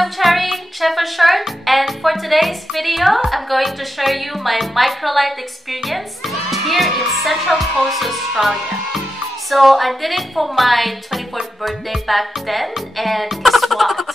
I'm Cherry, Shirt, and for today's video, I'm going to show you my microlight experience here in Central Coast, Australia. So I did it for my 24th birthday back then, and guess what?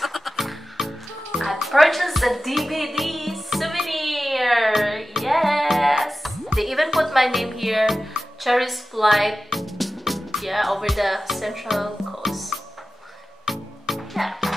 I purchased a DVD souvenir! Yes! They even put my name here, Cherry's Flight, yeah, over the Central Coast. Yeah.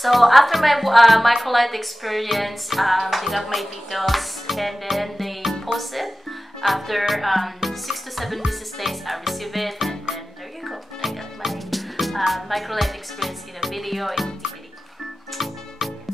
So after my uh, microlight experience, um, they got my details and then they posted. After um, six to seven business days, I receive it and then there you go. I got my uh, microlight experience in a video in DVD.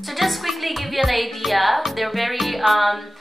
So just quickly give you an idea, they're very um,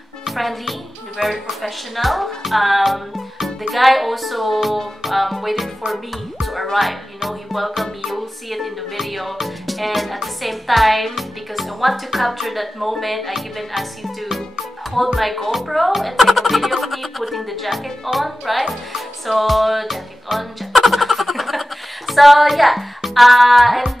friendly, very professional. Um, the guy also um, waited for me to arrive. You know, he welcomed me. You will see it in the video. And at the same time, because I want to capture that moment, I even asked him to hold my GoPro and take a video of me putting the jacket on, right? So, jacket on, jacket on. so, yeah. Uh, and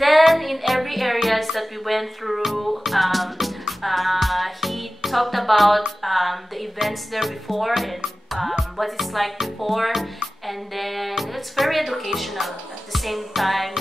then in every areas that we went through, um, uh, he talked about um, the events there before and um, what it's like before and then it's very educational at the same time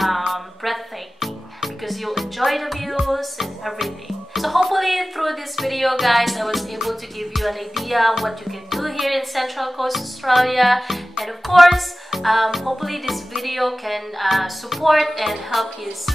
um, breathtaking because you'll enjoy the views and everything. So hopefully through this video guys I was able to give you an idea what you can do here in Central Coast Australia. And of course um, hopefully this video can uh, support and help his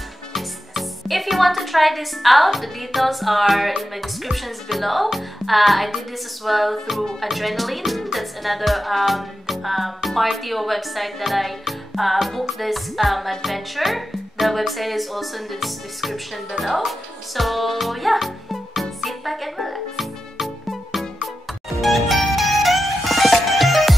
if you want to try this out, the details are in my descriptions below. Uh, I did this as well through Adrenaline. That's another um, um, party or website that I uh, booked this um, adventure. The website is also in the description below. So yeah,